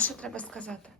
що треба сказати?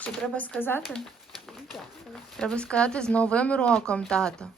Що треба сказати? Треба сказати з Новим роком, тато.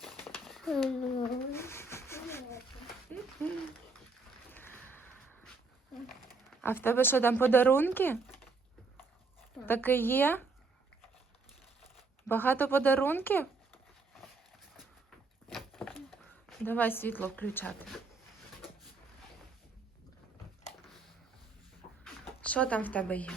А в тебе що там подарунки? Таке є? Багато подарунків? Давай світло включати. Що там в тебе є?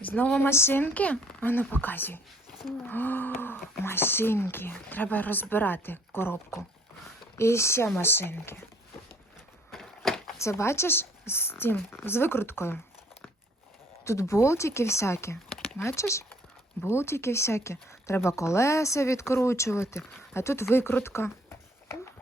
Знову машинки? Ану, показуй. О, машинки. Треба розбирати коробку. І ще машинки. Це бачиш з тим, з викруткою. Тут болтики всякі. Бачиш? Болтики всякі. Треба колеса відкручувати, а тут викрутка.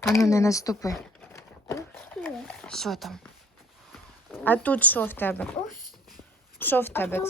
Ану, не наступи. Що там? А тут що в тебе? Що в тебе?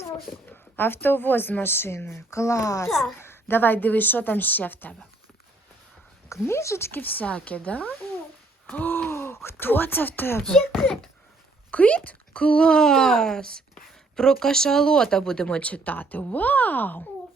Автовоз з машиною. Клас. Так. Давай дивись, що там ще в тебе. Книжечки всякі, да? О, хто це в тебе? Кит. Кит? Клас! Про кашалота будемо читати. Вау!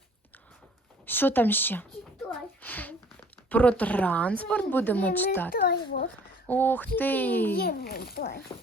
Що там ще? Про транспорт будемо читати. Ух ти!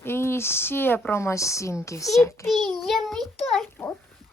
І ще про машинки всякі.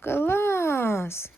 Клас!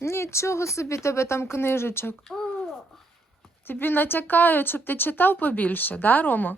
Нічого собі тебе там книжечок. Тобі натякають, щоб ти читав побільше, да, Рома?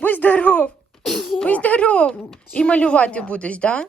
Будь здоров! Будь здоров! І малювати будеш, да?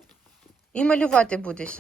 І малювати будеш.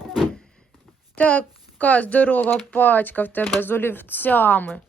Така здорова пачка в тебе з олівцями.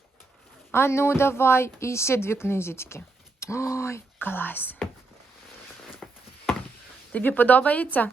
А ну давай, і ще дві книжечки. Ой, клас. Тобі подобається?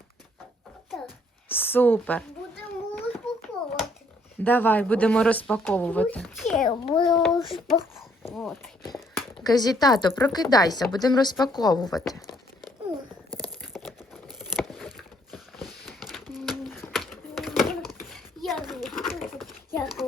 Так. Супер. Будемо розпаковувати. Давай будемо розпаковувати. Будемо розпаковувати. Кажи, тато, прокидайся, будемо розпаковувати.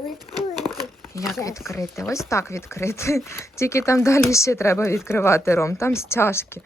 Відкрити? Як відкрити? Ось так відкрити. Тільки там далі ще треба відкривати ром. Там стяжки.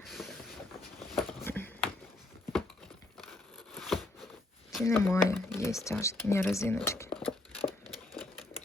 Чи немає? Є стяжки, ні, резиночки.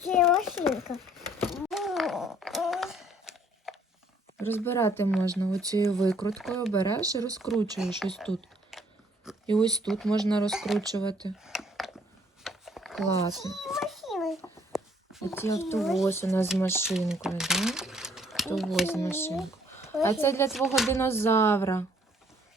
Це машинка. Розбирати можна оцією викруткою, береш і розкручуєш ось тут. І ось тут можна розкручувати. Класно. Оці автовоз у нас з машинкою, да? Автовоз з машинкою. А це для твого динозавра.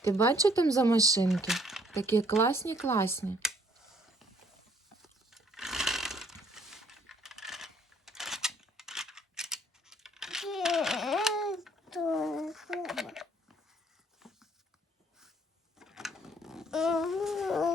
Ти бачиш там за машинки? Такі класні, класні.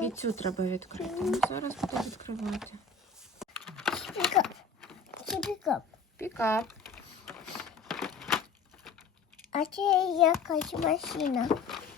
І цю треба відкрити. Ну, зараз буду відкривати. Пікап. Пікап. А це якась машина.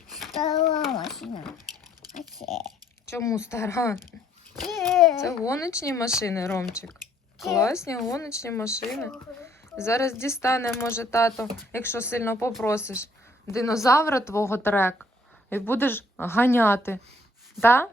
Стара машина. А це. Чому стара? Це. Це гоночні машини, Ромчик. Класні гоночні машини. Зараз дістане, може, тато, якщо сильно попросиш, динозавра твого трек і будеш ганяти. Так?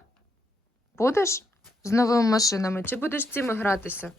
Будеш з новими машинами? Чи будеш цими гратися?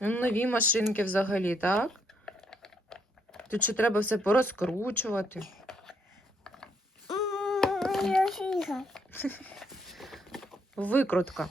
Ну, Нові машинки взагалі, так? Тут ще треба все порозкручувати. Викрутка.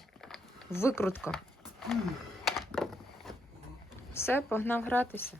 Викрутка. Все, погнав гратися.